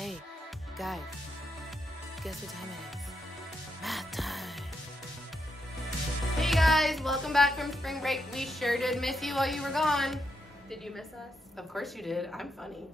Hey, guys, guess what time it is? Math time. Hey guys, welcome back from spring break. We sure did miss you while you were gone. Did you miss us? Of course you did. I'm funny.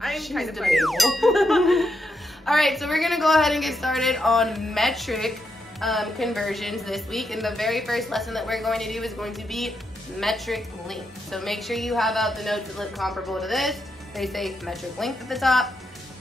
I'm She's kind of funny. All right, so we're gonna go ahead and get started on metric um, conversions this week. And the very first lesson that we're going to do is going to be metric length. So make sure you have out the notes that look comparable to this. They say metric length at the top.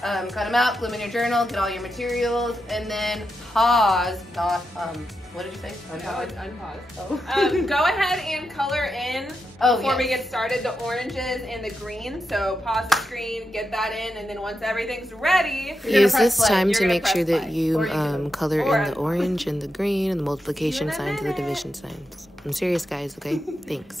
Um, cut them out, glue them in your journal, get all your materials, and then pause. Dot, um, what did you say? Unpause? it's unpause. Oh. Um, go ahead and color in Oh, before we get started the oranges and the green. So pause the screen, get that in, and then once everything's ready, You're Use this play. time You're to make press sure that you you um, color or in the orange and the green and the multiplication in a sign to the division signs. I'm serious, guys, okay? Thanks.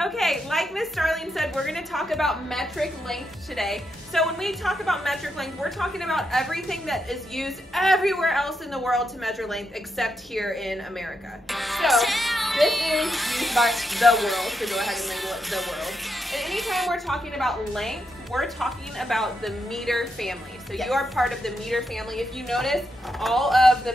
Okay, like Miss Starling said, we're going to talk about metric length today. So when we talk about metric length, we're talking about everything that is used everywhere else in the world to measure length except here in America. So this is used by the world, so go ahead and label it the world. And anytime we're talking about length, we're talking about the meter family. So Yes. you are part of the meter family. If you notice, all of the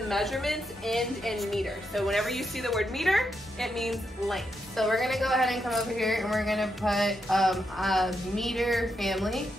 measurements end in meter. So whenever you see the word meter, it means length. So we're gonna go ahead and come over here and we're gonna put um, a meter family.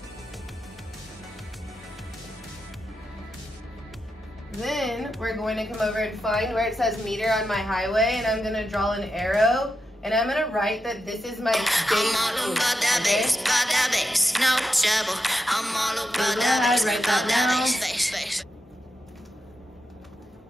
Then we're going to come over and find where it says meter on my highway and I'm gonna draw an arrow and I'm gonna write that this is my base I'm all about that okay? bass, about that bass, no trouble. I'm all about that ahead, bass, about that.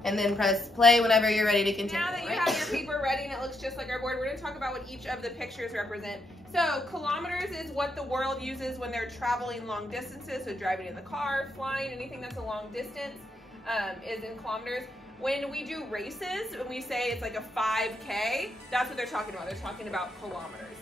And then press play whenever you're ready to continue. Now that you right? have your paper ready and it looks just like our board, we're going to talk about what each of the pictures represent. So, kilometers is what the world uses when they're traveling long distances, so driving in the car, flying, anything that's a long distance um, is in kilometers. When we do races, when we say it's like a 5K, that's what they're talking about. They're talking about kilometers.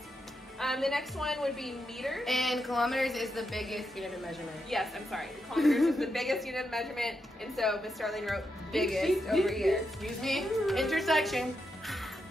Um, the next one would be meters. And kilometers is the biggest unit of measurement. Yes, I'm sorry. Kilometers is the biggest unit of measurement, and so Miss Starling wrote biggest over here. Excuse me. Intersection.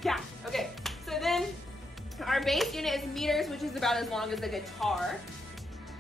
Yeah. Okay. So then our base unit is meters, which is about as long as a guitar.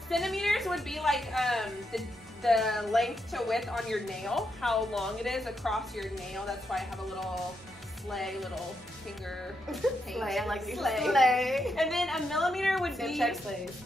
Centimeters would be like um, the, the length to width on your nail, how long it is across your nail. That's why I have a little sleigh, little finger paint. Slay. I like you. Sleigh. Slay. And then a millimeter would Sam be. check slays.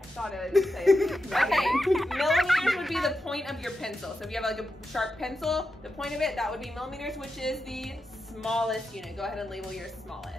I thought I didn't say it. Okay, millimeters would be the point of your pencil. So if you have like a sharp pencil, the point of it, that would be millimeters, which is the smallest unit. Go ahead and label your smallest.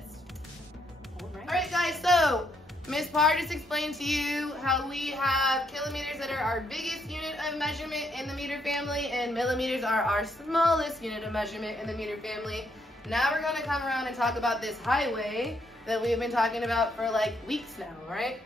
All All right, guys. So Miss Parr just explained to you how we have kilometers that are our biggest unit of measurement in the meter family, and millimeters are our smallest unit of measurement in the meter family. Now we're gonna come around and talk about this highway that we've been talking about for like weeks now, right?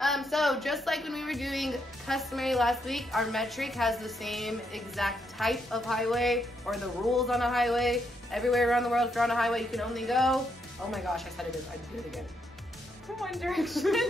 Um, so just like when we were doing customary last week, our metric has the same exact type of highway or the rules on a highway. Everywhere around the world, if you're on a highway, you can only go. Oh my gosh, I said it. I did it again. One direction.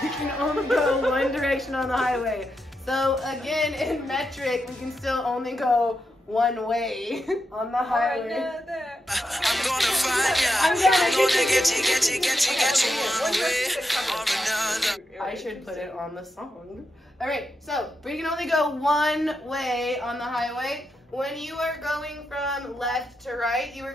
You can only go one direction on the highway. So again, in metric, we can still only go one way on the highway. I'm gonna find ya. I'm gonna I'm gonna get get you, get you, get you, get you one way or another. I should put it on the song. All right, so we can only go one way on the highway. When you are going from left to right, you are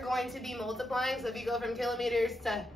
going to be multiplying. So if you go from kilometers to,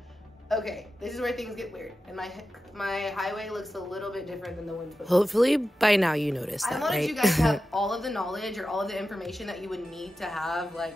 okay, this is where things get weird, and my my highway looks a little bit different than the before. Hopefully, by now you noticed I that, wanted right? you guys to have all of the knowledge or all of the information that you would need to have like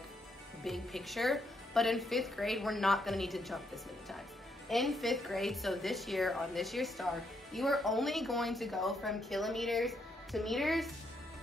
big picture. But in fifth grade, we're not gonna need to jump this many times. In fifth grade, so this year on this year's star, you are only going to go from kilometers to meters,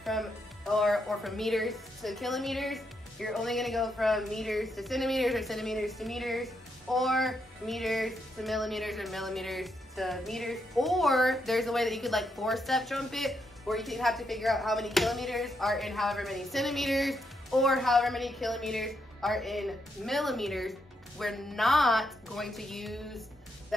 from or or from meters to kilometers. You're only gonna go from meters to centimeters or centimeters to meters, or meters to millimeters or millimeters to meters. Or there's a way that you could like four step jump it, where you have to figure out how many kilometers are in however many centimeters, or however many kilometers are in millimeters. We're not going to use the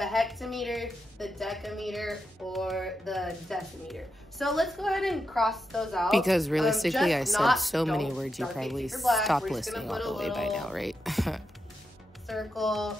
hectometer, the decameter, or the decimeter. So let's go ahead and cross those out. Because Um, realistically, I said so many words, you probably stopped We're just gonna listening all the way by now, right? Circle.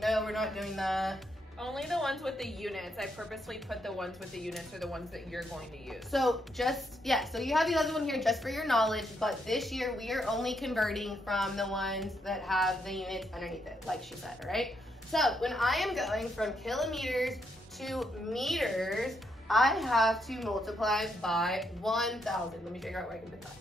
No, we're not doing that. Only the ones with the units. I purposely put the ones with the units are the ones that you're going to use. So just, yeah, so you have the other one here just for your knowledge, but this year we are only converting from the ones that have the units underneath it, like she said, right? So when I am going from kilometers to meters, I have to multiply by 1,000. Let me figure out where I can put that.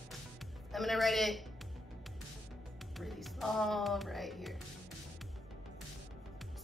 I'm gonna write it really small right here.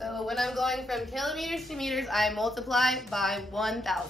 So when I'm going from kilometers to meters, I multiply by 1,000.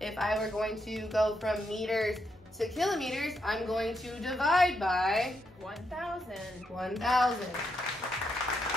If I were going to go from meters to kilometers, I'm going to divide by 1,000. 1,000.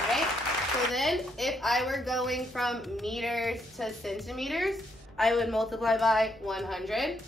Right? So then, if I were going from meters to centimeters, I would multiply by 100.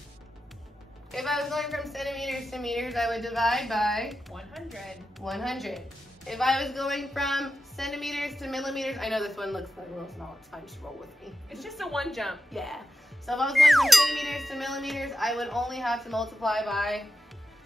If I was going from centimeters to meters, I would divide by 100. 100. If I was going from centimeters to millimeters, I know this one looks like a little small. It's fine, just roll with me. It's just a one jump. Yeah. So if I was going from centimeters to millimeters, I would only have to multiply by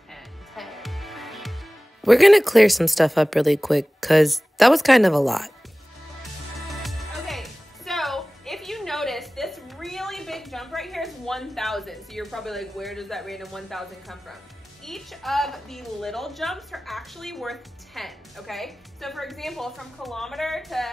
10. 10. We're gonna clear some stuff up really quick because that was kind of a lot. Okay, so if you notice, this really big jump right here is 1,000. So you're probably like, where does that random 1,000 come from? Each of the little jumps are actually worth 10, okay? So for example, from kilometer to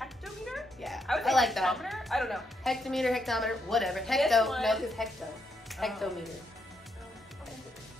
hectometer? Yeah. I would I like that. hectometer? I don't know. Hectometer, hectometer, whatever. Hecto, one- no, it's hecto. Oh. Hectometer.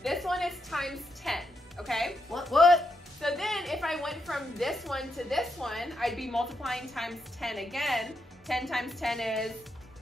This one is times 10, okay? What, what? So then if I went from this one to this one, I'd be multiplying times 10 again. 10 times 10 is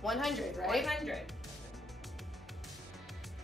100, right? 100.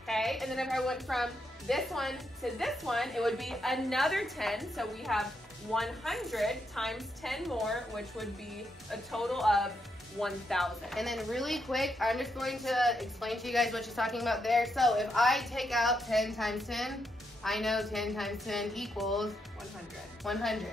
Okay, and then if I went from this one to this one, it would be another 10. So we have 100 times 10 more, which would be a total of 1,000. And then really quick, I'm just going to explain to you guys what she's talking about there. So if I take out 10 times 10, I know 10 times 10 equals 100. 100.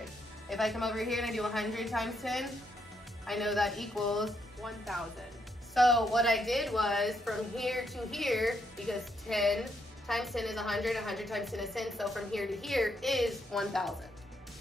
If I come over here and I do 100 times 10, I know that equals 1,000. So what I did was from here to here, because 10 times 10 is 100, 100 times 10 is 10, so from here to here is 1,000.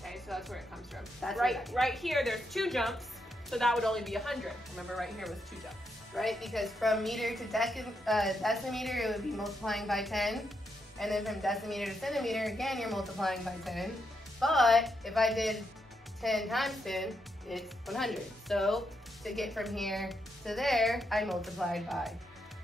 Okay, so that's where it comes from. That's right, exactly- right here, there's two jumps, so that would only be 100. Remember, right here was two jumps. right? Because from meter to deci- uh, decimeter, it would be multiplying by 10. And then from decimeter to centimeter, again, you're multiplying by 10. But if I did 10 times 10, it's 100. So to get from here to there, I multiplied by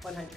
100.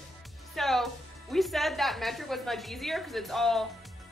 So we said that metric was much easier because it's all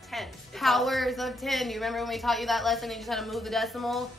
tens. It's all- Powers of 10. You remember when we taught you that lesson and you just had to move the decimal?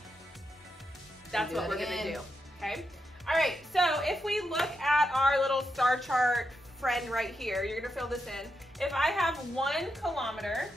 That's what we're gonna do. Okay. All right. So if we look at our little star chart friend right here, you're gonna fill this in. If I have one kilometer,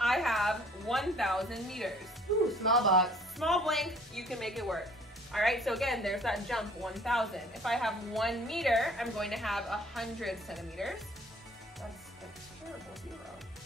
I have 1,000 meters. Ooh, small box. Small blank, you can make it work. All right. So again, there's that jump, 1,000. If I have one meter, I'm going to have 100 centimeters.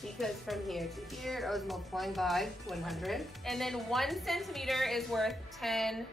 Because from here to here, I was multiplying by 100. And then one centimeter is worth 10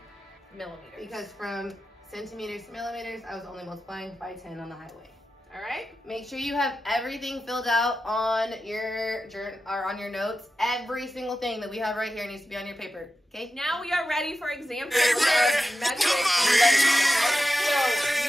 millimeters. Because from centimeters to millimeters, I was only multiplying by 10 on the highway. all right. Make sure you have everything filled out on your journal or on your notes. Every single thing that we have right here needs to be on your paper. Okay? Now we are ready for examples of metric So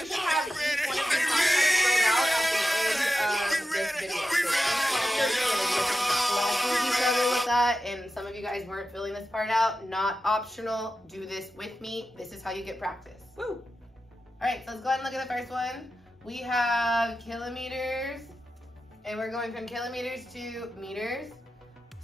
you should have each one of your that, and some of you guys weren't filling this part out. Not optional. Do this with me. This is how you get practice. Woo. All right, so let's go ahead and look at the first one. We have kilometers, and we're going from kilometers to meters.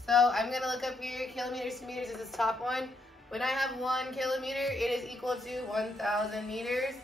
So I'm gonna look up here, kilometers to meters is this top one. When I have one kilometer, it is equal to 1,000 meters.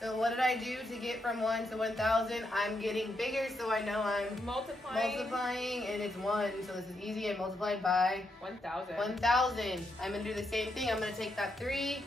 So what did I do to get from one to 1,000? I'm getting bigger, so I know I'm Multiplying multiplying, and it's one, so this is easy. I multiplied by 1,000. 1,000. I'm gonna do the same thing. I'm gonna take that three,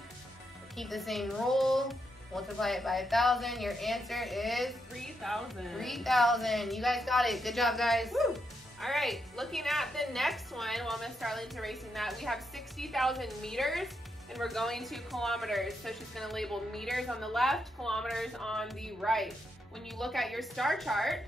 keep the same rule, multiply it by a thousand. Your answer is 3,000. 3,000. You guys got it. Good job, guys. Woo. All right, looking at the next one, while Miss Starling's erasing that, we have 60,000 meters, and we're going to kilometers. So she's going to label meters on the left, kilometers on the right. When you look at your star chart,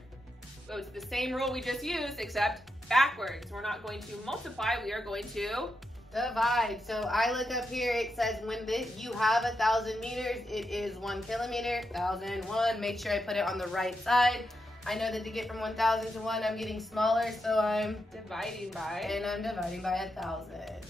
so it's the same rule we just used, except backwards. We're not going to multiply, we are going to Divide. So I look up here. It says when this you have a thousand meters, it is one kilometer. Thousand one. Make sure I put it on the right side. I know that to get from one thousand to one, I'm getting smaller, so I'm Dividing by. and I'm dividing by a thousand.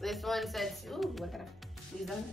This one says, ooh, look at these done.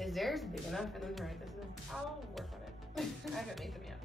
Is theirs big enough for them to write this in? I'll work on it. I haven't made them yet.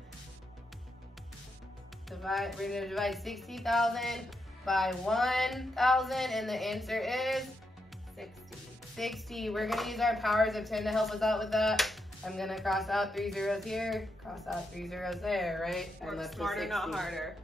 Divide. We're gonna divide sixty thousand by one thousand, and the answer is 60. 60. We're gonna use our powers of 10 to help us out with that. I'm gonna cross out three zeros here, cross out three zeros there, right? Work smarter, not harder.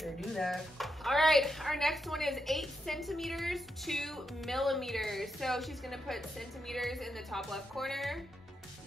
Sure do that. All right, our next one is eight centimeters to millimeters. So she's gonna put centimeters in the top left corner,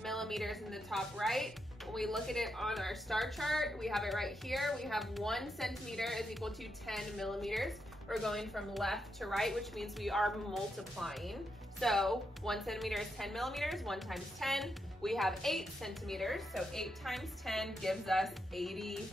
millimeters in the top right. When we look at it on our star chart, we have it right here. We have one centimeter is equal to 10 millimeters. We're going from left to right, which means we are multiplying. So one centimeter is 10 millimeters, one times 10. We have eight centimeters, so eight times 10 gives us 80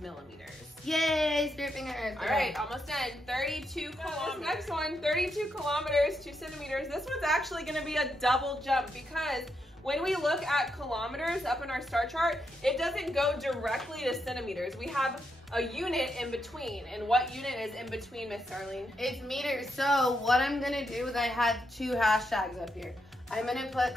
millimeters. Yay, spirit fingers. All right, almost done. 32 kilometers. Next one, 32 kilometers, 2 centimeters. This one's actually going to be a double jump because when we look at kilometers up in our star chart, it doesn't go directly to centimeters. We have a unit in between. And what unit is in between, Miss Darlene? It's meters. So what I'm gonna do is I had two hashtags up here. I'm gonna put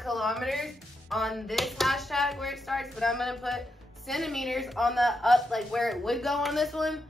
kilometers on this hashtag where it starts, but I'm gonna put centimeters on the up, like where it would go on this one,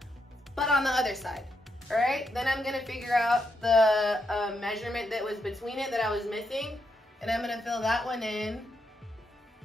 but on the other side. All right. Then I'm gonna figure out the uh, measurement that was between it that I was missing, and I'm gonna fill that one in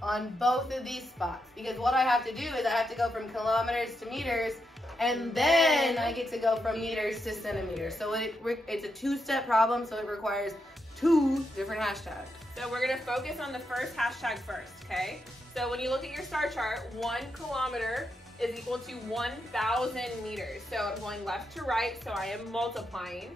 on both of these spots because what I have to do is I have to go from kilometers to meters and then I get to go from meters to centimeters. So it, it's a two-step problem, so it requires two different hashtags. So we're gonna focus on the first hashtag first, okay? So when you look at your star chart, one kilometer is equal to 1,000 meters. So I'm going left to right, so I am multiplying.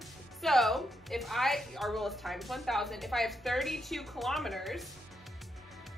So if I, our rule is times 1,000, if I have 32 kilometers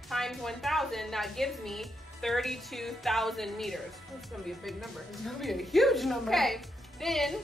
times 1,000, that gives me 32,000 meters. That's gonna be a big number. It's gonna be a huge number. Okay, then,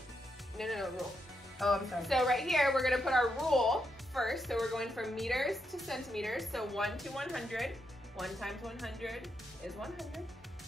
no, no, no, rule. Oh, I'm sorry. So right here, we're gonna put our rule first. So we're going from meters to centimeters. So one to 100. One times 100 is 100.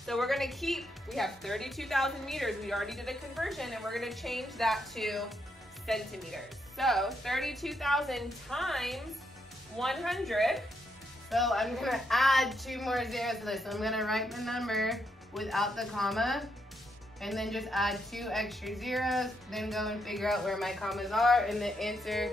So we're gonna keep, we have 32,000 meters. We already did a conversion and we're gonna change that to centimeters. So 32,000 times 100. So I'm gonna add two more zeros to this. So I'm gonna write the number without the comma, and then just add two extra zeros. Then go and figure out where my commas are, and the answer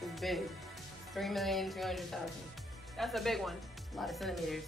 is big. Three million two hundred thousand. That's a big one. A lot of centimeters.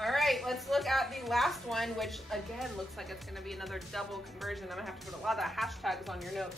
All right, let's look at the last one, which again looks like it's gonna be another double conversion. I'm gonna have to put a lot of hashtags on your notes.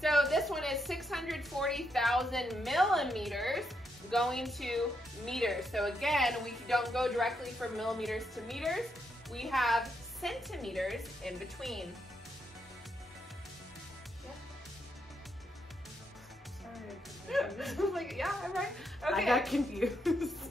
So this one is 640,000 millimeters going to meters. So again, we don't go directly from millimeters to meters. We have centimeters in between. I was like, yeah, I'm right. Okay. I got confused.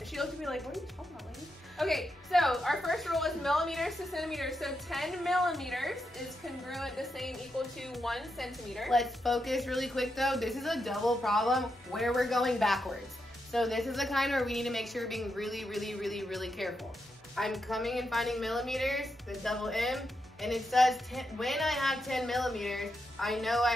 She looked at me like, what are you talking about, lady? Okay, so our first rule is millimeters to centimeters. So 10 millimeters is congruent, the same, equal to one centimeter. Let's focus really quick though. This is a double problem where we're going backwards. So this is the kind where we need to make sure we're being really, really, really, really careful. I'm coming and finding millimeters, the double M, and it says 10, when I have 10 millimeters, I know I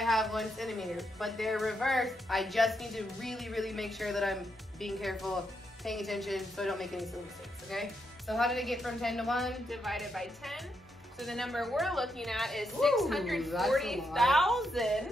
have one centimeter, but they're reversed. I just need to really, really make sure that I'm being careful, paying attention, so I don't make any silly mistakes, okay? So how did it get from 10 to 1? divided by 10. So the number we're looking at is 640,000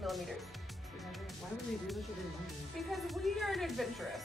millimeters. Why would we do this with Because we are adventurous.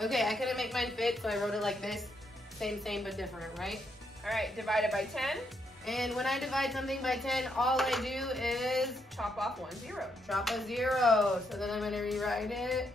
Okay, I couldn't make mine fit, so I wrote it like this. Same, same, but different, right? All right, divided by 10, And when I divide something by 10, all I do is chop off one zero. Chop a zero. So then I'm going to rewrite it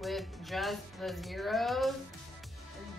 with just the zeros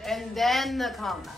and then the comma.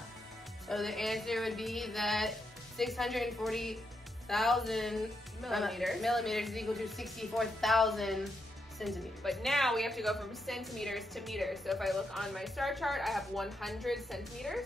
So the answer would be that 640,000 Millimeters. millimeters is equal to 64,000 centimeters. But now we have to go from centimeters to meters. So if I look on my star chart, I have 100 centimeters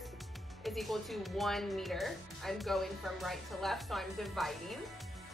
is equal to one meter. I'm going from right to left, so I'm dividing.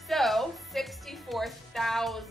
So 64,000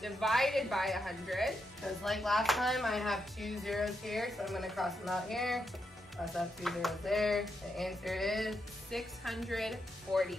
divided by 100. Because like last time, I have two zeros here, so I'm gonna cross them out here. Cross out two zeros there. The answer is 640.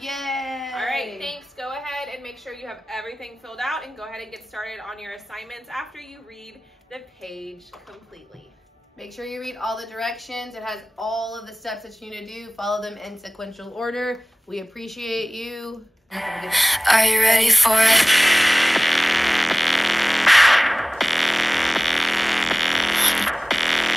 yay! All right, thanks. Go ahead and make sure you have everything filled out and go ahead and get started on your assignments after you read the page completely. Make sure you read all the directions. It has all of the steps that you need to do. Follow them in sequential order. We appreciate you. Have a good Are you ready for it?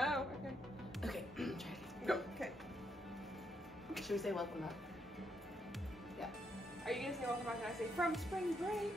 Oh, okay. Okay. try it Go. Okay. Should we say welcome back? Yeah. Are you gonna say welcome back? And I say from spring break.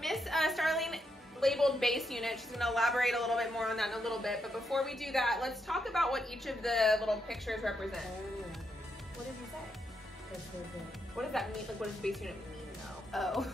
Miss uh, Starling labeled base unit. She's gonna elaborate a little bit more on that in a little bit. But before we do that, let's talk about what each of the little pictures represent. What did you say? What does that mean? Like, what does base unit mean though? Oh.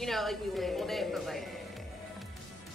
You know, like we labeled it, but like,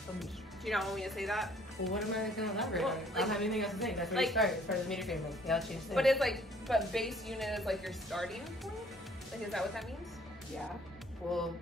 do you not want me to say that? Well, what am I gonna elaborate Well, on? I like- don't have anything else to say. That's where like- you start. As far as the meter family. Yeah, I'll change things. But it's like, but base unit is like your starting point. Like, is that what that means? yeah. Well,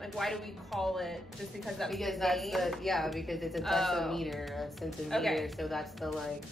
Like, why do we call it just because that's because the that's name? the yeah because it's a Oh. decimeter, a centimeter. Okay. So that's the like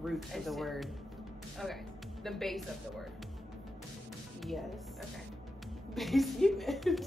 root of the word. Okay, the base of the word. Yes. Okay. Base unit.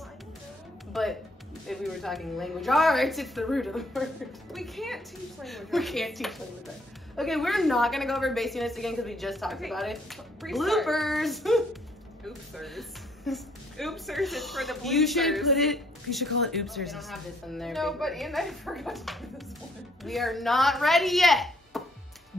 But if we were talking language arts, it's the root of the word. We can't teach language. We can't teach language arts. Okay, we're not gonna go over base units again because we just talked Okay. about it. Restart. Bloopers. Oopsers. Oopsers is for the bloopers. You should put it. You should call it we oopsers. don't have this in there. No, big but word. and I forgot to put this one. we are not ready yet.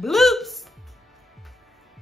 Bloops.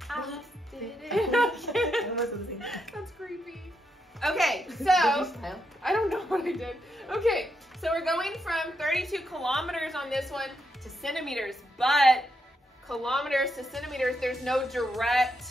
That's creepy. Okay, so? I don't know what I did. Okay, so we're going from 32 kilometers on this one to centimeters, but kilometers to centimeters, there's no direct.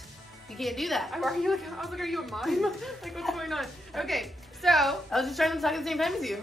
You can't do that. Are you like? I was like, are you a mime? like, what's going on? Okay, so I was just trying to talk at the same time as you.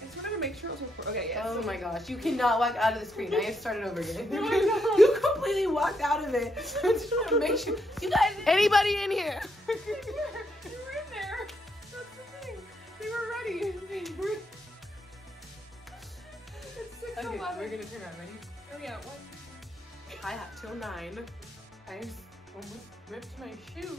I just wanted to make sure it was recording. Okay, yeah. Oh so- my gosh, you cannot walk out of the screen. I have started over again. No, you completely walked out of it. I just want to make sure. You guys,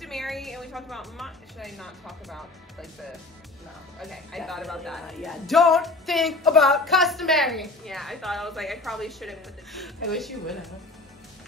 customary and we talked about mo- should I not talk about like the no okay I thought about that Uh, yeah, don't think about customary. yeah I thought I was like I probably shouldn't put the T I wish you would have.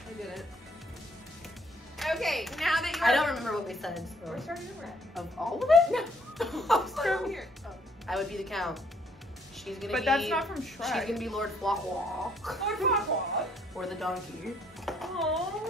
I didn't okay now that you're I don't remember what we said. we're starting over Of all of it? No. from here I would be the count. She's gonna but be. that's not from She's gonna be Lord Farquaad. oh Or the donkey. Aw.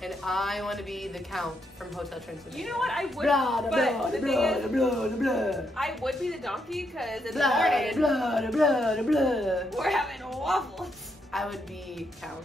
And I want to be the count from Hotel Transylvania. you know what I would Blah, blah, but blah, the blah, thing is blah, blah, blah. I would be the donkey because in the Blah, morning blah, blah, blah. we're having waffles I would be count.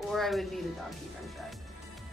Or I would be the donkey from Shrek.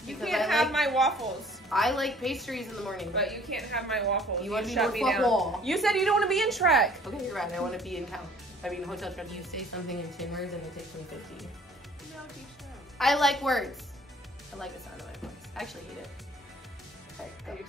you can't I have like- my waffles I like pastries in the morning. But you can't have my waffles. You wanna be shut more me down. You said you don't want to be in Shrek. Okay, you're right. I want to be in count. I mean, Hotel Transylvania. You say something in 10 words and it takes me 50. No, I like words. I like the sound of my voice. I actually hate it. Okay, go.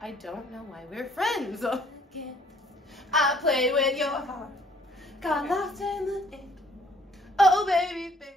I don't know why we're friends. I play with your heart. Got lost in the ink. Oh, baby, baby.